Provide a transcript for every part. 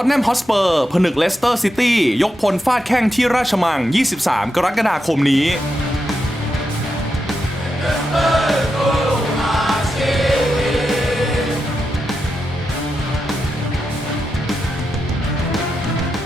ท็อตแนมฮอสเปอร์ ผนึกเลสเตอร์ซิตี้ ยกพลฟาดแข้งที่ราชมัง 23 กรกฎาคมนี้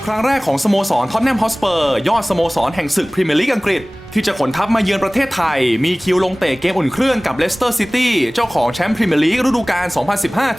ครั้งแรกของสโมสรท็อตแนมฮอสเปอร์ยอดสโมสรแห่งศึกพรีเมียร์ลีกอังกฤษ ที่จะขนทัพมาเยือนประเทศไทย มีคิวลงเตะเกมอุ่นเครื่องกับเลสเตอร์ซิตี้เจ้าของแชมป์พรีเมียร์ลีกฤดูกาล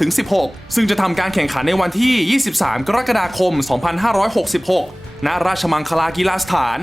2015-16 ซึ่งจะทำการแข่งขันในวันที่ 23 กรกฎาคม 2566 ณ ราชมังคลากีฬาสถาน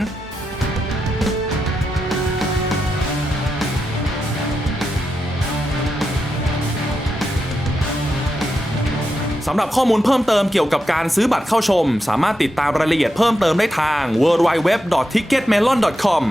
สำหรับข้อมูลเพิ่มเติมเกี่ยวกับการซื้อบัตรเข้าชม สามารถติดตามรายละเอียดเพิ่มเติมได้ทาง w w w t i c k e t m e l o n c o m